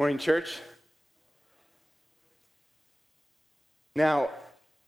Morning, church. Now,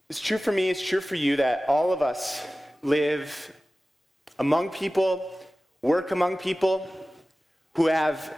it's true for me, it's true for you that all of us live among people, work among people who have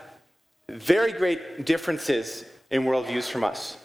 very great differences in worldviews from us.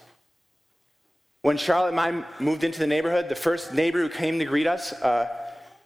When Charlotte and I moved into the neighborhood, the first neighbor who came to greet us, uh,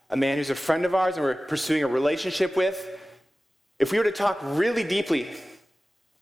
a man who's a friend of ours and we're pursuing a relationship with, if we were to talk really deeply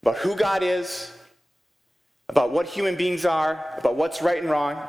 about who God is, about what human beings are, about what's right and wrong,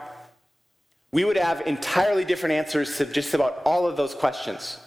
we would have entirely different answers to just about all of those questions.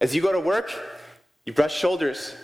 As you go to work, you brush shoulders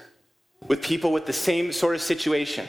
with people with the same sort of situation.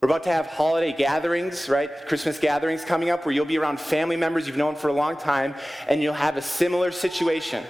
We're about to have holiday gatherings, right? Christmas gatherings coming up where you'll be around family members you've known for a long time and you'll have a similar situation.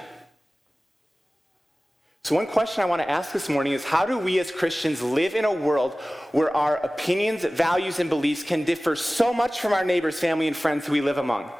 So, one question I want to ask this morning is how do we as Christians live in a world where our opinions, values, and beliefs can differ so much from our neighbors, family, and friends who we live among?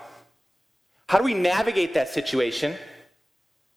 How do we navigate that situation?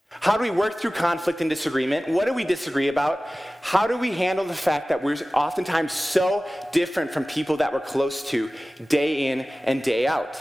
How do we work through conflict and disagreement? What do we disagree about? How do we handle the fact that we're oftentimes so different from people that we're close to day in and day out?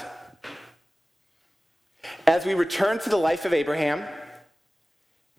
As we return to the life of Abraham,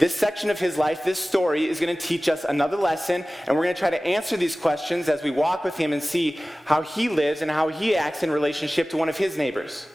this section of his life, this story, is going to teach us another lesson, and we're going to try to answer these questions as we walk with him and see how he lives and how he acts in relationship to one of his neighbors.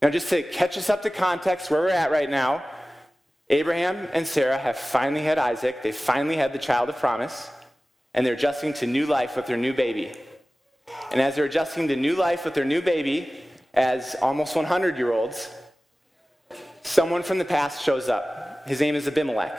Now, just to catch us up to context where we're at right now, Abraham and Sarah have finally had Isaac. They finally had the child of promise, and they're adjusting to new life with their new baby. And as they're adjusting to new life with their new baby, as almost 100 year olds, someone from the past shows up. His name is Abimelech.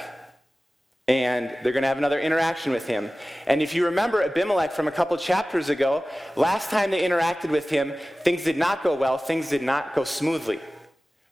And they're going to have another interaction with him. And if you remember Abimelech from a couple chapters ago, last time they interacted with him, things did not go well, things did not go smoothly.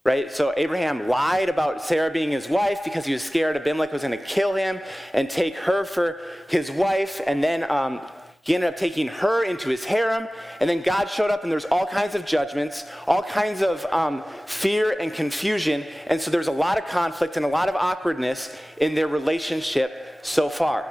Right? So Abraham lied about Sarah being his wife because he was scared Abimelech was going to kill him and take her for his wife. And then um, he ended up taking her into his harem, and then God showed up, and there's all kinds of judgments, all kinds of um, fear and confusion, and so there's a lot of conflict and a lot of awkwardness in their relationship so far.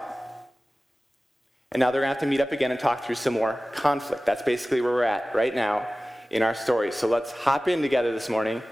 And now they're going to have to meet up again and talk through some more conflict. That's basically where we're at right now in our story. So let's hop in together this morning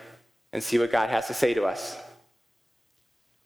and see what God has to say to us.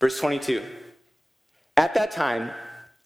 Verse 22. At that time,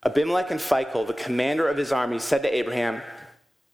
Abimelech and Phicol, the commander of his army, said to Abraham,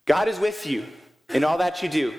God is with you in all that you do.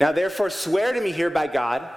Now therefore swear to me here by God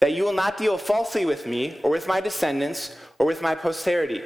that you will not deal falsely with me or with my descendants or with my posterity.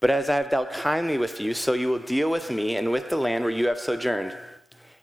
But as I have dealt kindly with you, so you will deal with me and with the land where you have sojourned.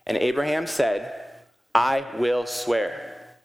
And Abraham said, I will swear.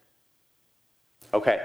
Okay.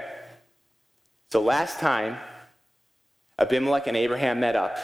So last time, Abimelech and Abraham met up,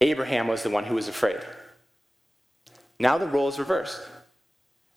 Abraham was the one who was afraid. Now the role is reversed.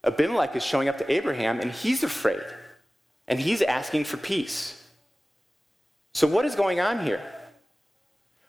Abimelech is showing up to Abraham and he's afraid. And he's asking for peace. So, what is going on here?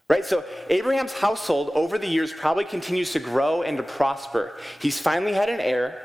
Right? So, Abraham's household over the years probably continues to grow and to prosper. He's finally had an heir.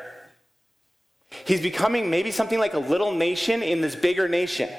He's becoming maybe something like a little nation in this bigger nation.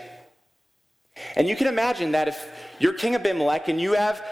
And you can imagine that if you're King Abimelech and you have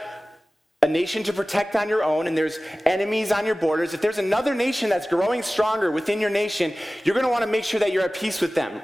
a nation to protect on your own and there's enemies on your borders, if there's another nation that's growing stronger within your nation, you're going to want to make sure that you're at peace with them.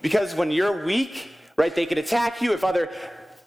Because when you're weak, right, they could attack you. If other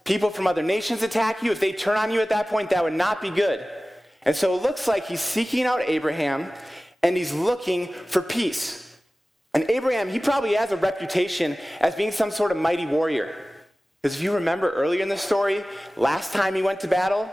people from other nations attack you, if they turn on you at that point, that would not be good. And so it looks like he's seeking out Abraham and he's looking for peace. And Abraham, he probably has a reputation as being some sort of mighty warrior. Because if you remember earlier in the story, last time he went to battle,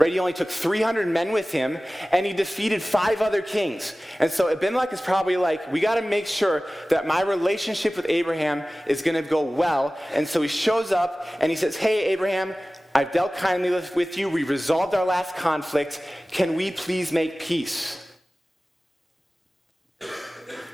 right, he only took 300 men with him and he defeated five other kings. And so Abimelech is probably like, we got to make sure that my relationship with Abraham is going to go well. And so he shows up and he says, Hey, Abraham, I've dealt kindly with you. We resolved our last conflict. Can we please make peace?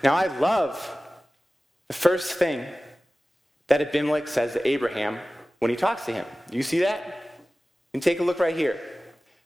Now, I love the first thing that Abimelech says to Abraham when he talks to him. You see that? And take a look right here.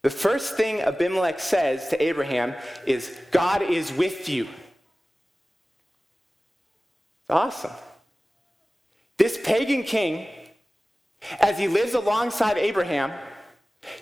The first thing Abimelech says to Abraham is, God is with you. It's awesome. This pagan king, as he lives alongside Abraham,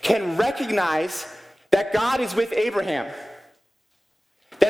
can recognize that God is with Abraham.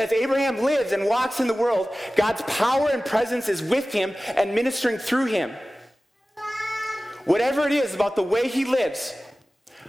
As Abraham lives and walks in the world, God's power and presence is with him and ministering through him. Whatever it is about the way he lives,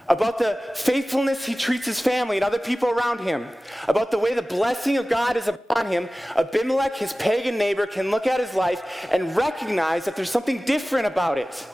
about the faithfulness he treats his family and other people around him, about the way the blessing of God is upon him, Abimelech, his pagan neighbor, can look at his life and recognize that there's something different about it.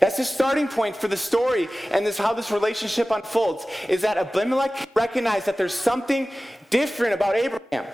That's the starting point for the story and this how this relationship unfolds is that Abimelech recognized that there's something different about Abraham.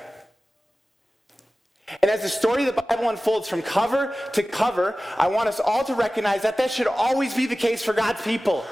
And as the story of the Bible unfolds from cover to cover, I want us all to recognize that that should always be the case for God's people.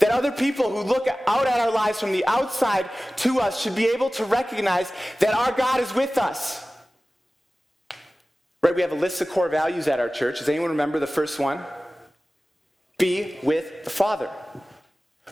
That other people who look out at our lives from the outside to us should be able to recognize that our God is with us. Right? We have a list of core values at our church. Does anyone remember the first one? Be with the Father.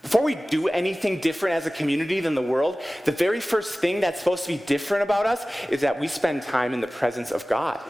Before we do anything different as a community than the world, the very first thing that's supposed to be different about us is that we spend time in the presence of God.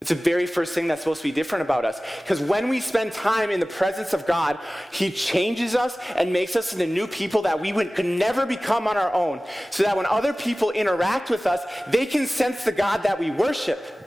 It's the very first thing that's supposed to be different about us. Because when we spend time in the presence of God, He changes us and makes us into new people that we would, could never become on our own. So that when other people interact with us, they can sense the God that we worship.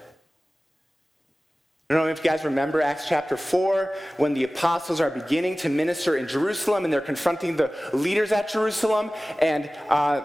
I don't know if you guys remember Acts chapter 4 when the apostles are beginning to minister in Jerusalem and they're confronting the leaders at Jerusalem. And uh,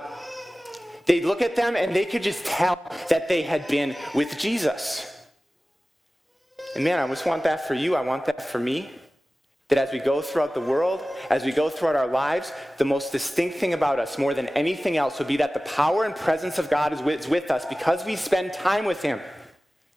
they look at them and they could just tell that they had been with Jesus. And man, I just want that for you. I want that for me. That as we go throughout the world, as we go throughout our lives, the most distinct thing about us, more than anything else, would be that the power and presence of God is with, is with us because we spend time with Him.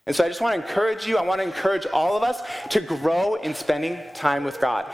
And so I just want to encourage you, I want to encourage all of us to grow in spending time with God.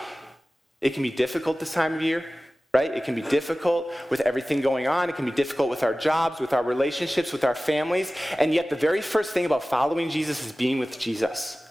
It can be difficult this time of year, right? It can be difficult with everything going on. It can be difficult with our jobs, with our relationships, with our families. And yet, the very first thing about following Jesus is being with Jesus.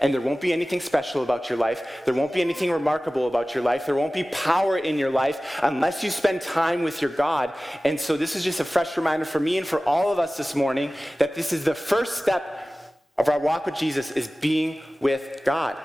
And there won't be anything special about your life. There won't be anything remarkable about your life. There won't be power in your life unless you spend time with your God. And so, this is just a fresh reminder for me and for all of us this morning that this is the first step of our walk with Jesus is being with God.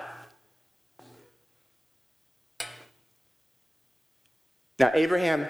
Now, Abraham,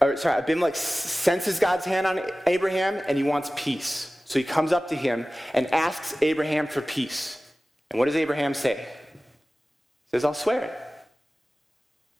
or sorry, Abimelech senses God's hand on Abraham and he wants peace. So he comes up to him and asks Abraham for peace. And what does Abraham say? He says, I'll swear it.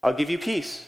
I'll give you peace.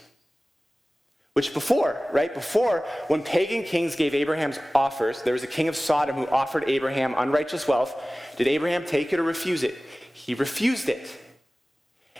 Which before, right? Before, when pagan kings gave Abraham's offers, there was a king of Sodom who offered Abraham unrighteous wealth. Did Abraham take it or refuse it? He refused it.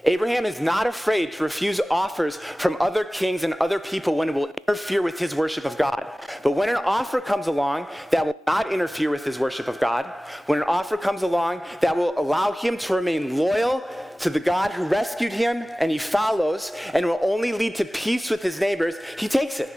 Abraham is not afraid to refuse offers from other kings and other people when it will interfere with his worship of God. But when an offer comes along that will not interfere with his worship of God, when an offer comes along that will allow him to remain loyal to the God who rescued him and he follows and will only lead to peace with his neighbors, he takes it.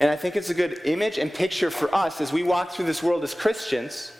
And I think it's a good image and picture for us as we walk through this world as Christians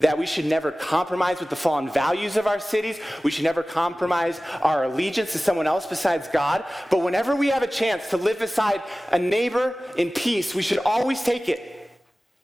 that we should never compromise with the fallen values of our cities. We should never compromise our allegiance to someone else besides God. But whenever we have a chance to live beside a neighbor in peace, we should always take it.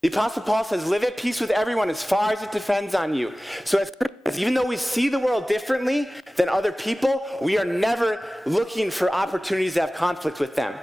The Apostle Paul says, live at peace with everyone as far as it depends on you. So, as Christians, even though we see the world differently than other people, we are never looking for opportunities to have conflict with them.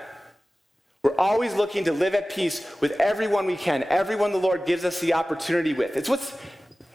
We're always looking to live at peace with everyone we can, everyone the Lord gives us the opportunity with. It's what's,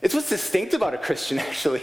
it's what's distinct about a Christian, actually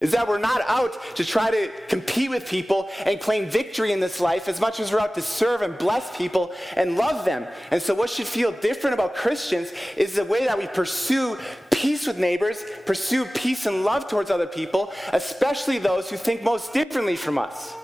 is that we're not out to try to compete with people and claim victory in this life as much as we're out to serve and bless people and love them. And so, what should feel different about Christians is the way that we pursue peace with neighbors, pursue peace and love towards other people, especially those who think most differently from us.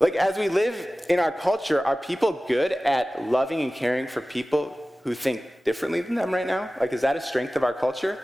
Like, as we live in our culture, are people good at loving and caring for people who think differently than them right now? Like, is that a strength of our culture?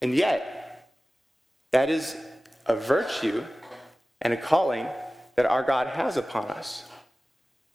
And yet, that is a virtue and a calling that our God has upon us.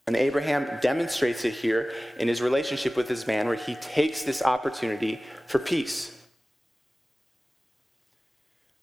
And Abraham demonstrates it here in his relationship with his man, where he takes this opportunity for peace.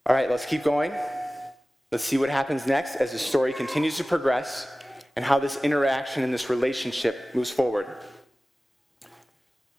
All right, let's keep going. Let's see what happens next as the story continues to progress and how this interaction and this relationship moves forward.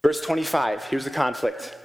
Verse 25, here's the conflict.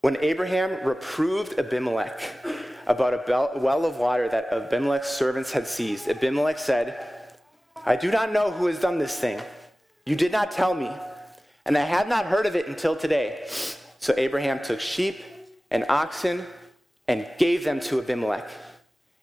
When Abraham reproved Abimelech about a well of water that Abimelech's servants had seized, Abimelech said, I do not know who has done this thing. You did not tell me, and I have not heard of it until today. So Abraham took sheep and oxen and gave them to Abimelech,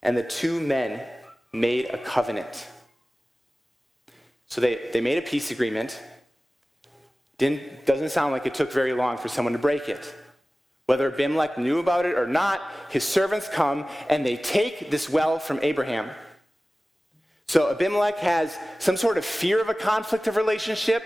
and the two men made a covenant. So they, they made a peace agreement. Didn't, doesn't sound like it took very long for someone to break it. Whether Abimelech knew about it or not, his servants come and they take this well from Abraham. So Abimelech has some sort of fear of a conflict of relationship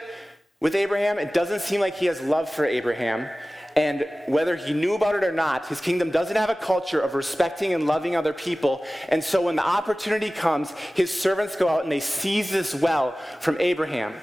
with Abraham. It doesn't seem like he has love for Abraham. And whether he knew about it or not, his kingdom doesn't have a culture of respecting and loving other people. And so when the opportunity comes, his servants go out and they seize this well from Abraham.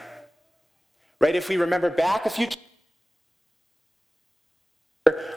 Right? If we remember back a few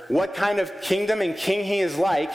what kind of kingdom and king he is like,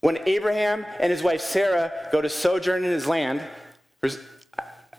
when Abraham and his wife Sarah go to sojourn in his land,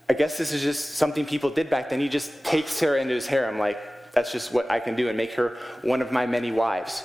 I guess this is just something people did back then. He just takes Sarah into his harem, like, that's just what I can do and make her one of my many wives.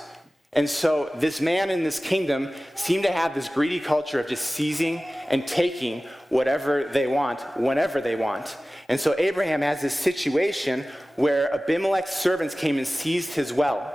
And so this man in this kingdom seemed to have this greedy culture of just seizing and taking whatever they want, whenever they want. And so Abraham has this situation where Abimelech's servants came and seized his well.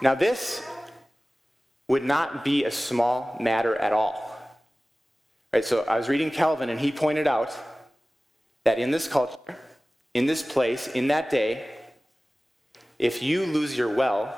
Now, this would not be a small matter at all. Right, so I was reading Calvin, and he pointed out that in this culture, in this place, in that day, if you lose your well,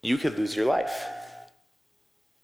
you could lose your life.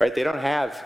Right? They don't have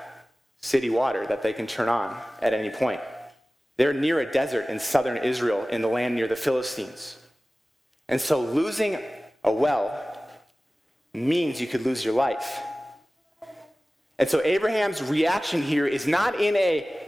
city water that they can turn on at any point. They're near a desert in southern Israel, in the land near the Philistines. And so losing a well means you could lose your life. And so Abraham's reaction here is not in a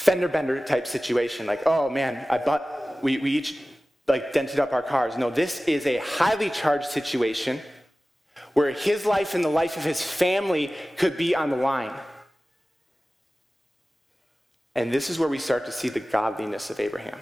fender bender type situation, like, oh man, I bought, we, we each like dented up our cars. No, this is a highly charged situation where his life and the life of his family could be on the line. And this is where we start to see the godliness of Abraham.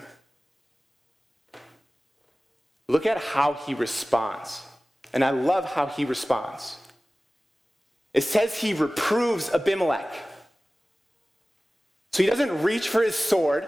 Look at how he responds. And I love how he responds. It says he reproves Abimelech. So he doesn't reach for his sword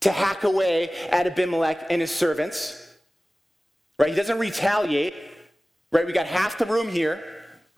to hack away at Abimelech and his servants. Right? He doesn't retaliate. Right? We got half the room here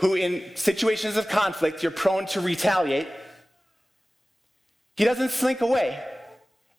who, in situations of conflict, you're prone to retaliate. He doesn't slink away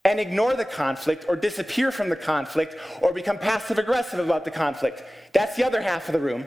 and ignore the conflict or disappear from the conflict or become passive aggressive about the conflict. That's the other half of the room.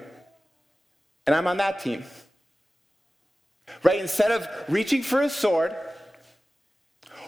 And I'm on that team. Right? Instead of reaching for his sword,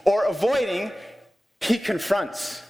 or avoiding, he confronts.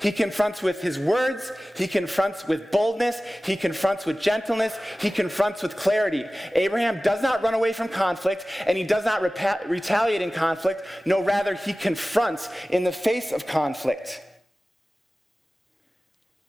He confronts with his words, he confronts with boldness, he confronts with gentleness, he confronts with clarity. Abraham does not run away from conflict, and he does not repa- retaliate in conflict. No, rather, he confronts in the face of conflict.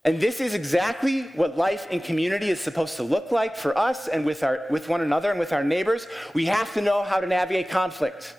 And this is exactly what life in community is supposed to look like for us and with, our, with one another and with our neighbors. We have to know how to navigate conflict.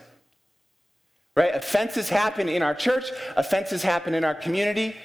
Right? Offenses happen in our church, offenses happen in our community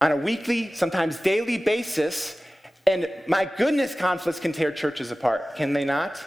on a weekly, sometimes daily basis. And my goodness, conflicts can tear churches apart, can they not?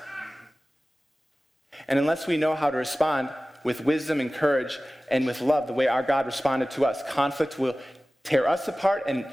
And unless we know how to respond with wisdom and courage and with love, the way our God responded to us, conflict will tear us apart and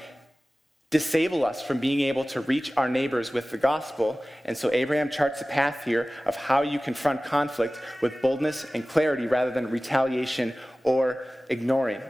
disable us from being able to reach our neighbors with the gospel. And so Abraham charts a path here of how you confront conflict with boldness and clarity rather than retaliation or ignoring.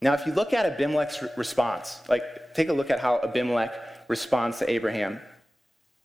Now, if you look at Abimelech's response, like take a look at how Abimelech responds to Abraham.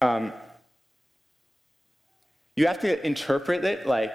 Um, you have to interpret it like,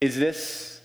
is this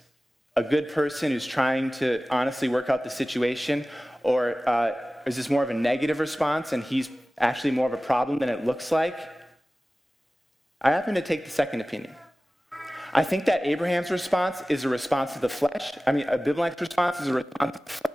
a good person who's trying to honestly work out the situation? Or uh, is this more of a negative response and he's actually more of a problem than it looks like? I happen to take the second opinion. I think that Abraham's response is a response to the flesh. I mean, Abimelech's response is a response to,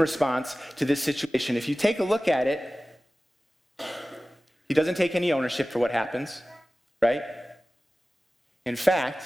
response to this situation. If you take a look at it, he doesn't take any ownership for what happens, right? In fact,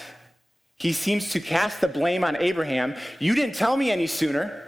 he seems to cast the blame on Abraham. You didn't tell me any sooner.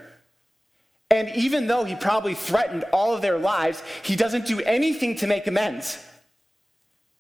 And even though he probably threatened all of their lives, he doesn't do anything to make amends.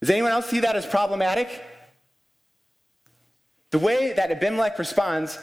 Does anyone else see that as problematic? The way that Abimelech responds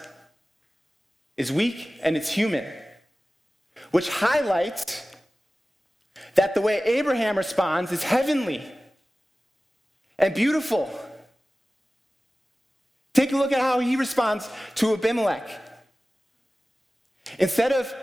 is weak and it's human, which highlights that the way Abraham responds is heavenly and beautiful. Take a look at how he responds to Abimelech. Instead of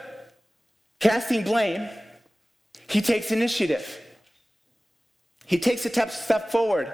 casting blame, he takes initiative. He takes a step forward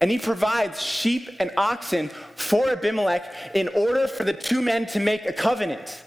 and he provides sheep and oxen for Abimelech in order for the two men to make a covenant.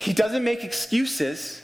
He doesn't make excuses.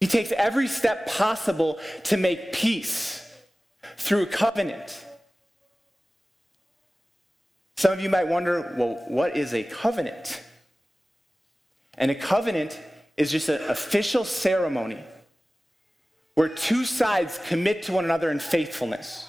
He takes every step possible to make peace through a covenant. Some of you might wonder well, what is a covenant? And a covenant is just an official ceremony where two sides commit to one another in faithfulness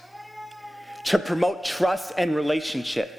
to promote trust and relationship.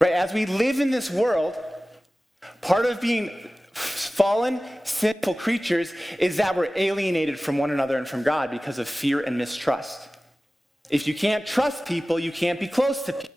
Right? As we live in this world, part of being fallen, sinful creatures is that we're alienated from one another and from God because of fear and mistrust. If you can't trust people, you can't be close to people.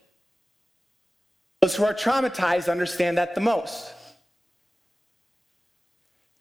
Those who are traumatized understand that the most.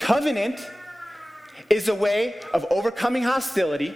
Covenant is a way of overcoming hostility,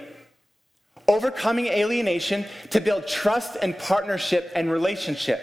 overcoming alienation to build trust and partnership and relationship.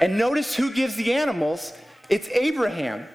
And notice who gives the animals it's Abraham.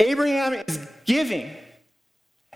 Abraham is giving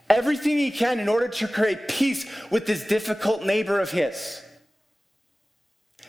everything he can in order to create peace with this difficult neighbor of his.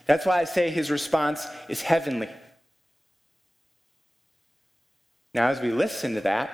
That's why I say his response is heavenly. Now, as we listen to that,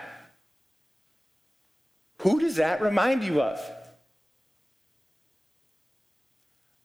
who does that remind you of?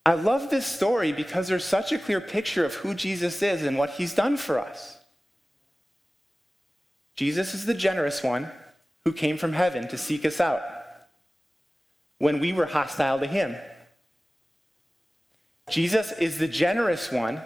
I love this story because there's such a clear picture of who Jesus is and what he's done for us. Jesus is the generous one who came from heaven to seek us out when we were hostile to him. Jesus is the generous one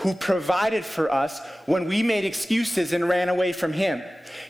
who provided for us when we made excuses and ran away from him.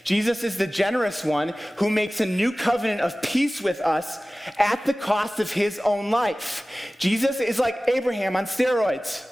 Jesus is the generous one who makes a new covenant of peace with us at the cost of his own life. Jesus is like Abraham on steroids.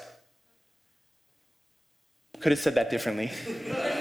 Could have said that differently.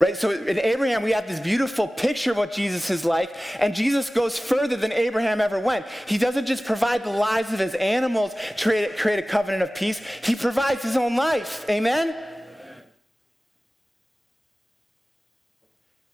Right? So in Abraham, we have this beautiful picture of what Jesus is like, and Jesus goes further than Abraham ever went. He doesn't just provide the lives of his animals create, create a covenant of peace, he provides his own life. Amen?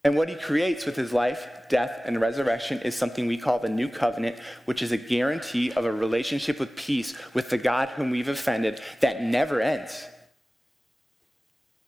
And what he creates with his life, death, and resurrection is something we call the new covenant, which is a guarantee of a relationship with peace with the God whom we've offended that never ends.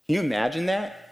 Can you imagine that?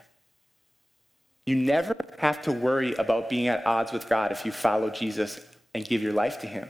You never have to worry about being at odds with God if you follow Jesus and give your life to Him.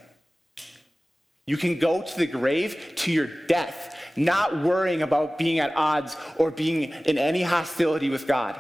You can go to the grave to your death, not worrying about being at odds or being in any hostility with God.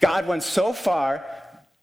God went so far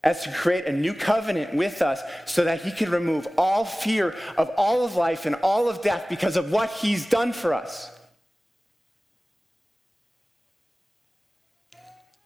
as to create a new covenant with us so that he could remove all fear of all of life and all of death because of what he's done for us.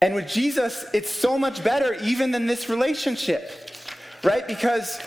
And with Jesus, it's so much better even than this relationship, right? Because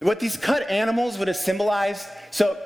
what these cut animals would have symbolized, so,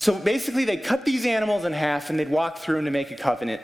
so basically they cut these animals in half and they'd walk through them to make a covenant.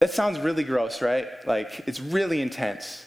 That sounds really gross, right? Like, it's really intense.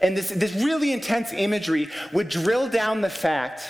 And this, this really intense imagery would drill down the fact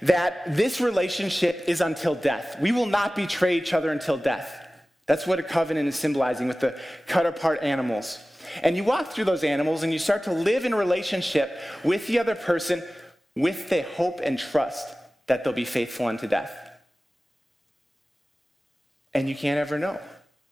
that this relationship is until death. We will not betray each other until death. That's what a covenant is symbolizing with the cut apart animals. And you walk through those animals and you start to live in relationship with the other person with the hope and trust that they'll be faithful unto death. And you can't ever know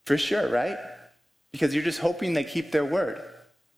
for sure, right? Because you're just hoping they keep their word.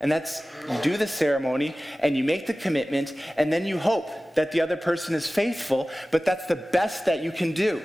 And that's you do the ceremony and you make the commitment and then you hope that the other person is faithful, but that's the best that you can do.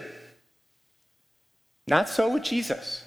Not so with Jesus.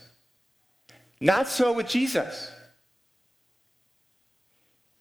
Not so with Jesus.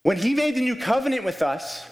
When he made the new covenant with us,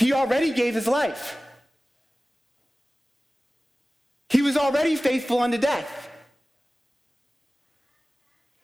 He already gave his life. He was already faithful unto death.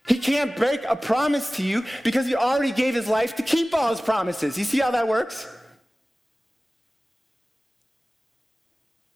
He can't break a promise to you because he already gave his life to keep all his promises. You see how that works?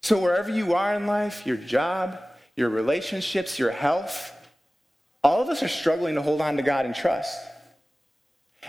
So, wherever you are in life, your job, your relationships, your health, all of us are struggling to hold on to God and trust.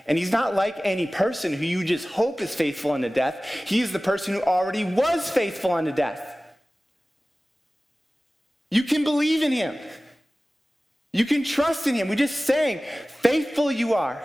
And he's not like any person who you just hope is faithful unto death. He is the person who already was faithful unto death. You can believe in him. You can trust in him. We're just saying, faithful you are.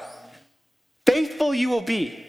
Faithful you will be.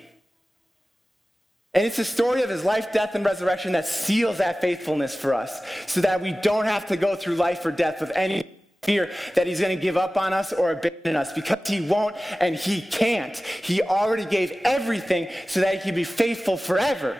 And it's the story of his life, death, and resurrection that seals that faithfulness for us so that we don't have to go through life or death with any fear that he's going to give up on us or abandon us because he won't and he can't. He already gave everything so that he can be faithful forever.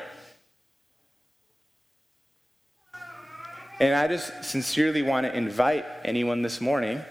And I just sincerely want to invite anyone this morning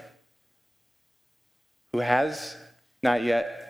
who has not yet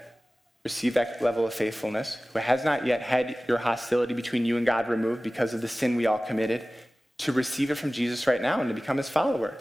receive that level of faithfulness, who has not yet had your hostility between you and God removed because of the sin we all committed, to receive it from Jesus right now and to become his follower.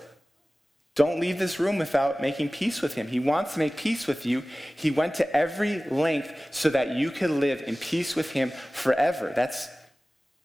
Don't leave this room without making peace with him. He wants to make peace with you. He went to every length so that you could live in peace with him forever. That's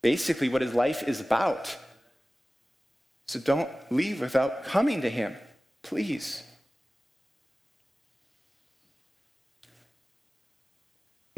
basically what his life is about. So don't leave without coming to him, please.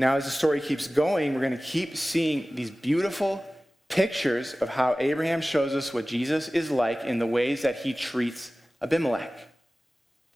Now, as the story keeps going, we're going to keep seeing these beautiful pictures of how Abraham shows us what Jesus is like in the ways that he treats Abimelech.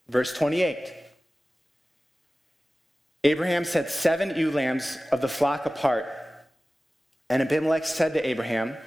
Verse 28 Abraham set seven ewe lambs of the flock apart. And Abimelech said to Abraham,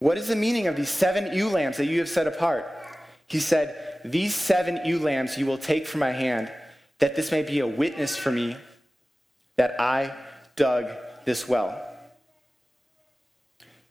What is the meaning of these seven ewe lambs that you have set apart? He said, These seven ewe lambs you will take from my hand, that this may be a witness for me that I dug this well.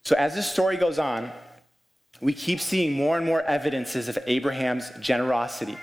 So, as this story goes on, we keep seeing more and more evidences of Abraham's generosity.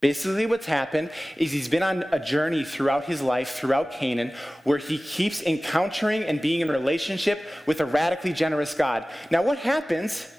Basically, what's happened is he's been on a journey throughout his life, throughout Canaan, where he keeps encountering and being in relationship with a radically generous God. Now, what happens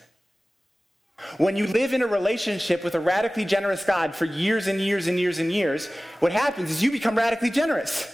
when you live in a relationship with a radically generous God for years and years and years and years, what happens is you become radically generous.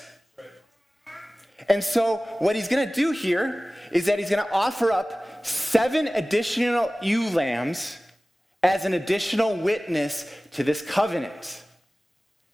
And so, what he's going to do here is that he's going to offer up seven additional ewe lambs as an additional witness to this covenant.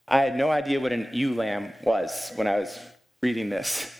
I had no idea what an ewe lamb was when I was reading this.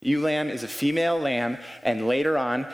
Ewe lamb is a female lamb, and later on,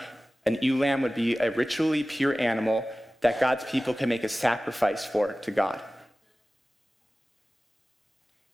an ewe lamb would be a ritually pure animal that God's people can make a sacrifice for to God.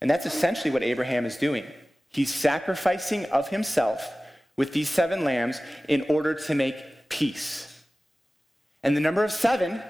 And that's essentially what Abraham is doing. He's sacrificing of himself with these seven lambs in order to make peace. And the number of seven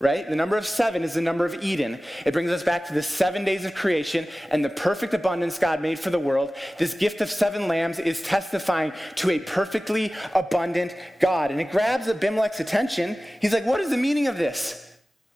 right? The number of seven is the number of Eden. It brings us back to the seven days of creation and the perfect abundance God made for the world. This gift of seven lambs is testifying to a perfectly abundant God. And it grabs Abimelech's attention. He's like, What is the meaning of this?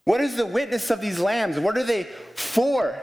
What is the witness of these lambs? What are they for?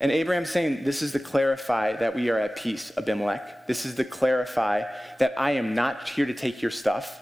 And Abraham's saying, This is to clarify that we are at peace, Abimelech. This is to clarify that I am not here to take your stuff.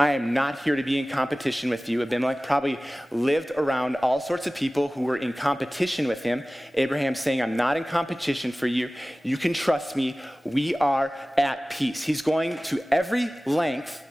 I am not here to be in competition with you. Abimelech probably lived around all sorts of people who were in competition with him. Abraham saying, I'm not in competition for you. You can trust me. We are at peace. He's going to every length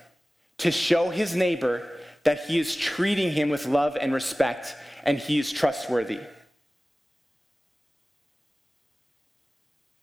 to show his neighbor that he is treating him with love and respect and he is trustworthy.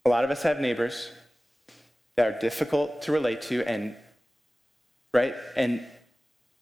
A lot of us have neighbors that are difficult to relate to and right? And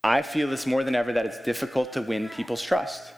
I feel this more than ever that it's difficult to win people's trust.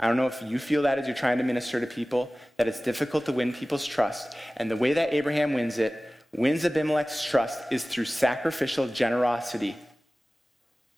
I don't know if you feel that as you're trying to minister to people, that it's difficult to win people's trust. And the way that Abraham wins it, wins Abimelech's trust, is through sacrificial generosity.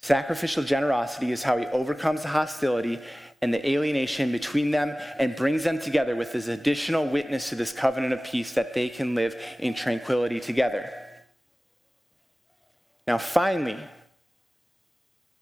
Sacrificial generosity is how he overcomes the hostility and the alienation between them and brings them together with this additional witness to this covenant of peace that they can live in tranquility together. Now, finally,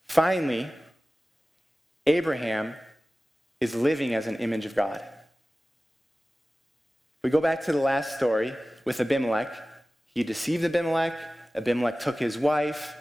finally, Abraham is living as an image of God. We go back to the last story with Abimelech. He deceived Abimelech. Abimelech took his wife.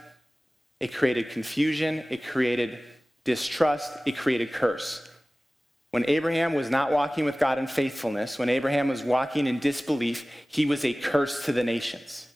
It created confusion. It created distrust. It created curse. When Abraham was not walking with God in faithfulness, when Abraham was walking in disbelief, he was a curse to the nations.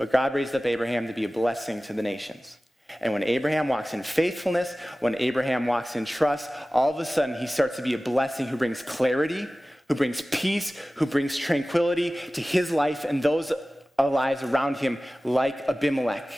But God raised up Abraham to be a blessing to the nations. And when Abraham walks in faithfulness, when Abraham walks in trust, all of a sudden he starts to be a blessing who brings clarity, who brings peace, who brings tranquility to his life and those uh, lives around him, like Abimelech.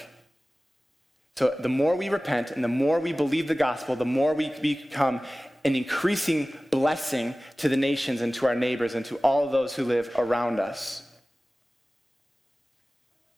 So the more we repent and the more we believe the gospel, the more we become an increasing blessing to the nations and to our neighbors and to all those who live around us.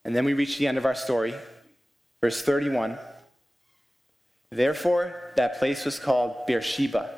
And then we reach the end of our story. Verse 31 Therefore, that place was called Beersheba,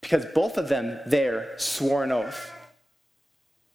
because both of them there swore an oath.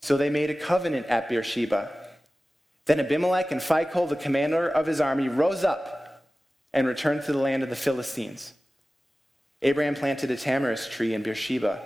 So they made a covenant at Beersheba. Then Abimelech and Phicol, the commander of his army, rose up and returned to the land of the Philistines. Abraham planted a tamarisk tree in Beersheba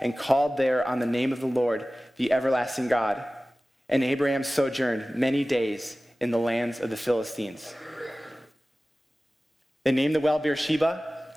and called there on the name of the Lord, the everlasting God. And Abraham sojourned many days in the lands of the Philistines. The name the well Beersheba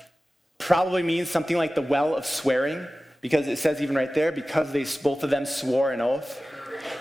probably means something like the well of swearing, because it says even right there, because they both of them swore an oath.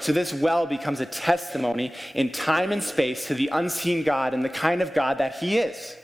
So this well becomes a testimony in time and space to the unseen God and the kind of God that He is.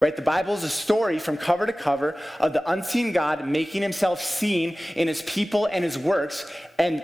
Right? The Bible is a story from cover to cover of the unseen God making himself seen in his people and his works and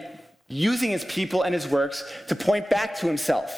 using his people and his works to point back to himself.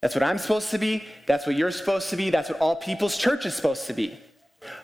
That's what I'm supposed to be. That's what you're supposed to be. That's what all people's church is supposed to be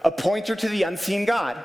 a pointer to the unseen God.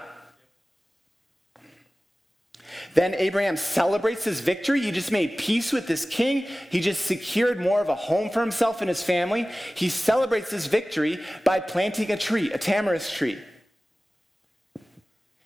Then Abraham celebrates his victory. He just made peace with this king. He just secured more of a home for himself and his family. He celebrates his victory by planting a tree, a tamarisk tree.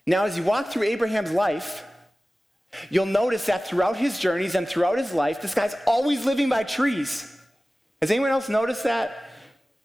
Now, as you walk through Abraham's life, you'll notice that throughout his journeys and throughout his life, this guy's always living by trees. Has anyone else noticed that?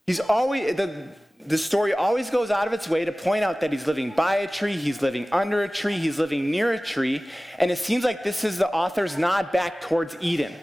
He's always, the, the story always goes out of its way to point out that he's living by a tree, he's living under a tree, he's living near a tree, and it seems like this is the author's nod back towards Eden.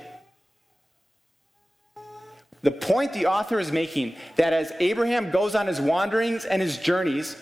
The point the author is making that as Abraham goes on his wanderings and his journeys,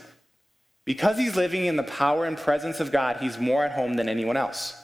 because he's living in the power and presence of God, he's more at home than anyone else.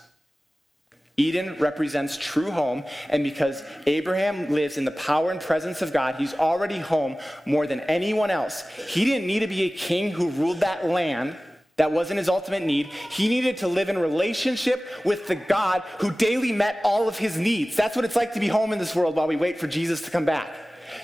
Eden represents true home, and because Abraham lives in the power and presence of God, he's already home more than anyone else. He didn't need to be a king who ruled that land. That wasn't his ultimate need. He needed to live in relationship with the God who daily met all of his needs. That's what it's like to be home in this world while we wait for Jesus to come back.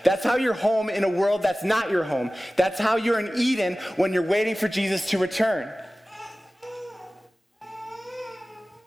That's how you're home in a world that's not your home. That's how you're in Eden when you're waiting for Jesus to return.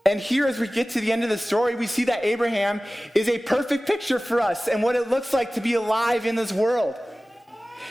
And here, as we get to the end of the story, we see that Abraham is a perfect picture for us and what it looks like to be alive in this world.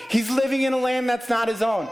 He's living in a land that's not his own.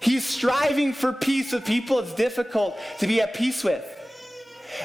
He's striving for peace with people it's difficult to be at peace with.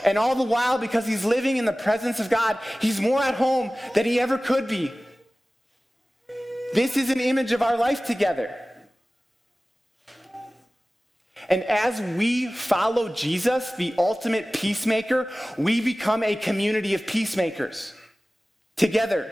And all the while, because he's living in the presence of God, he's more at home than he ever could be. This is an image of our life together. And as we follow Jesus, the ultimate peacemaker, we become a community of peacemakers together.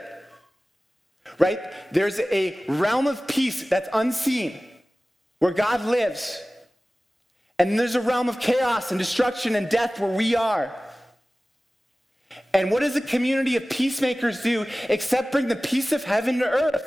Right? There's a realm of peace that's unseen where God lives. And there's a realm of chaos and destruction and death where we are. And what does a community of peacemakers do except bring the peace of heaven to earth?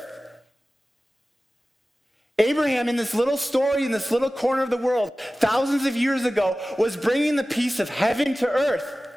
Abraham, in this little story, in this little corner of the world, thousands of years ago, was bringing the peace of heaven to earth.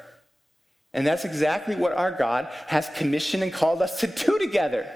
And that's exactly what our God has commissioned and called us to do together.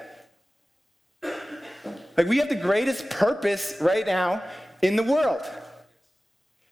Like, we have the greatest purpose right now in the world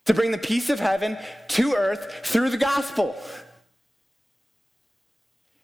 to bring the peace of heaven to earth through the gospel.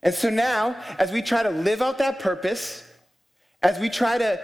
And so now, as we try to live out that purpose, as we try to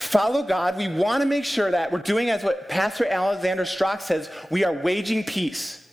follow God, we want to make sure that we're doing as what Pastor Alexander Strauch says we are waging peace.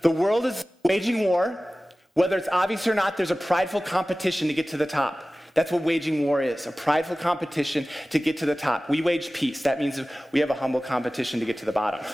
The world is waging war. Whether it's obvious or not, there's a prideful competition to get to the top. That's what waging war is a prideful competition to get to the top. We wage peace. That means we have a humble competition to get to the bottom,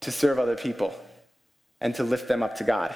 to serve other people. and to lift them up to God.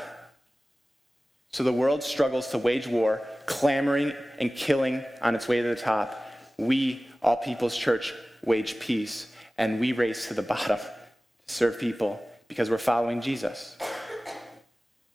So the world struggles to wage war, clamoring and killing on its way to the top. We, All People's Church, wage peace, and we race to the bottom to serve people because we're following Jesus.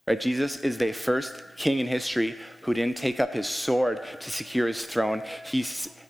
Right? Jesus is the first king in history who didn't take up his sword to secure his throne. He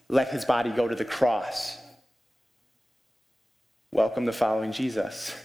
let his body go to the cross. Welcome to following Jesus.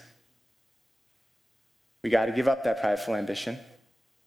We got to give up that prideful ambition.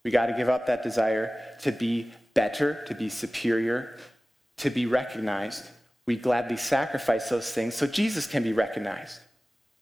We got to give up that desire to be better, to be superior, to be recognized. We gladly sacrifice those things so Jesus can be recognized.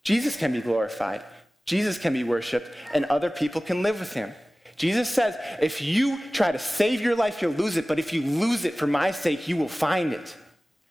Jesus can be glorified. Jesus can be worshiped, and other people can live with him. Jesus says, if you try to save your life, you'll lose it, but if you lose it for my sake, you will find it.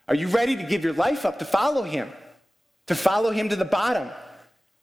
Are you ready to give your life up to follow him? To follow him to the bottom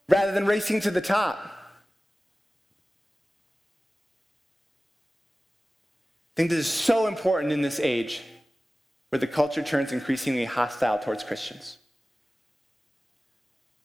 rather than racing to the top? I think this is so important in this age where the culture turns increasingly hostile towards Christians.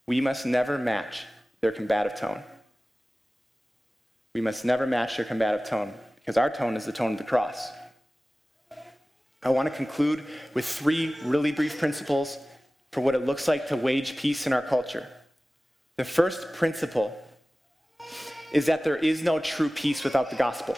We must never match their combative tone. We must never match their combative tone because our tone is the tone of the cross. I want to conclude with three really brief principles for what it looks like to wage peace in our culture. The first principle is that there is no true peace without the gospel.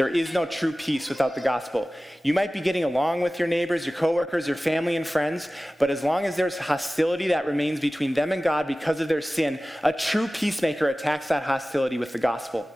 There is no true peace without the gospel. You might be getting along with your neighbors, your coworkers, your family and friends, but as long as there's hostility that remains between them and God because of their sin, a true peacemaker attacks that hostility with the gospel.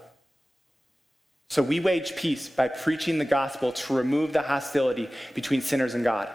So we wage peace by preaching the gospel to remove the hostility between sinners and God.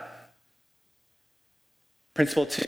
Principle two.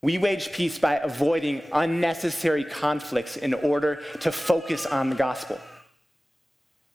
We wage peace by avoiding unnecessary conflicts in order to focus on the gospel.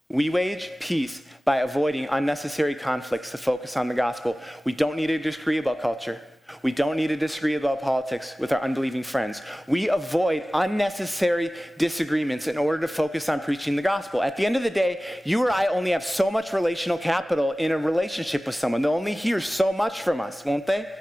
We wage peace by avoiding unnecessary conflicts to focus on the gospel. We don't need to disagree about culture. We don't need to disagree about politics with our unbelieving friends. We avoid unnecessary disagreements in order to focus on preaching the gospel. At the end of the day, you or I only have so much relational capital in a relationship with someone. They'll only hear so much from us, won't they?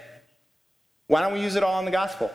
Why don't we use it all on the gospel?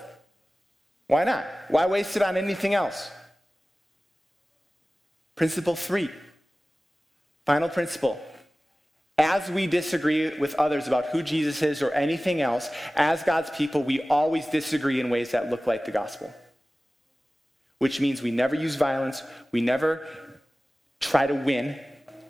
Why not? Why waste it on anything else? Principle three Final principle. As we disagree with others about who Jesus is or anything else, as God's people, we always disagree in ways that look like the gospel. Which means we never use violence, we never try to win.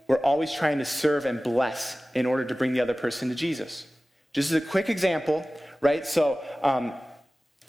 We're always trying to serve and bless in order to bring the other person to Jesus. Just as a quick example, right? So, um,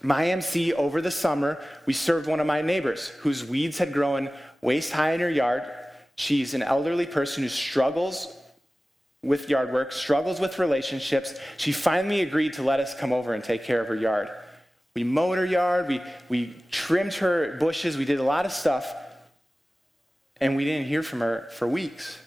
my MC over the summer, we served one of my neighbors whose weeds had grown waist high in her yard She's an elderly person who struggles with yard work, struggles with relationships. She finally agreed to let us come over and take care of her yard. We mowed her yard, we, we trimmed her bushes, we did a lot of stuff, and we didn't hear from her for weeks.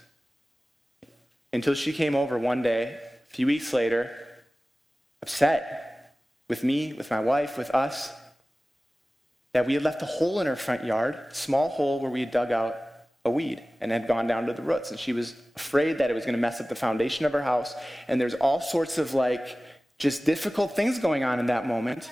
Until she came over one day, a few weeks later, upset with me, with my wife, with us, that we had left a hole in her front yard, small hole where we had dug out a weed and had gone down to the roots. And she was afraid that it was going to mess up the foundation of her house. And there's all sorts of like just difficult things going on in that moment.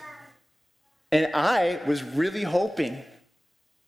And I was really hoping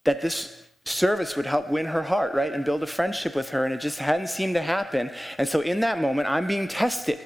that this service would help win her heart, right? And build a friendship with her. And it just hadn't seemed to happen. And so in that moment, I'm being tested.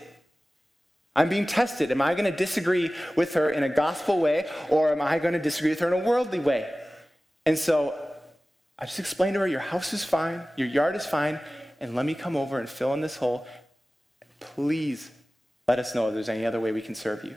I'm being tested. Am I going to disagree with her in a gospel way or am I going to disagree with her in a worldly way? And so I just explained to her, your house is fine, your yard is fine, and let me come over and fill in this hole. Please let us know if there's any other way we can serve you.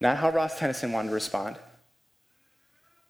Not how Ross Tennyson wanted to respond,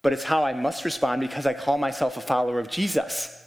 but it's how I must respond because I call myself a follower of Jesus.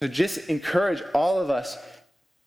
So just encourage all of us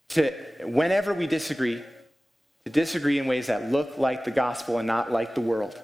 to, whenever we disagree, to disagree in ways that look like the gospel and not like the world.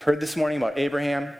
Heard this morning about Abraham,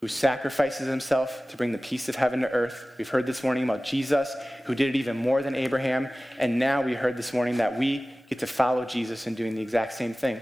who sacrifices himself to bring the peace of heaven to earth. We've heard this morning about Jesus, who did it even more than Abraham. And now we heard this morning that we get to follow Jesus in doing the exact same thing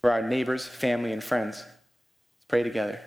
for our neighbors, family, and friends. Let's pray together.